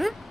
Hmm?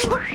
Ha!